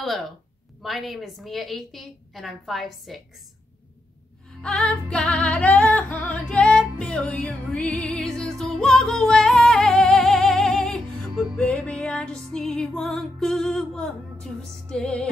Hello, my name is Mia Athey and I'm 5'6". I've got a hundred million reasons to walk away But baby, I just need one good one to stay.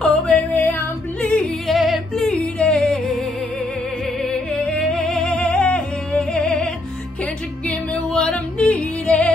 Oh baby, I'm bleeding, bleeding. Can't you give me what I'm needing,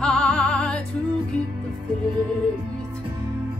hard to keep the faith.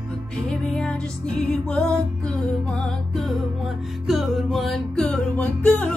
But baby, I just need one good one, good one, good one, good one, good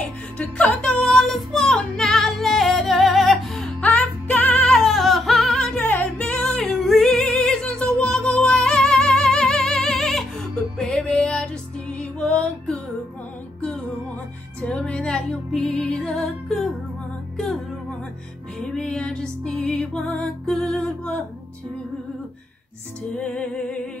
good one, good one Tell me that you'll be the good one, good one. Baby, I just need one good one to stay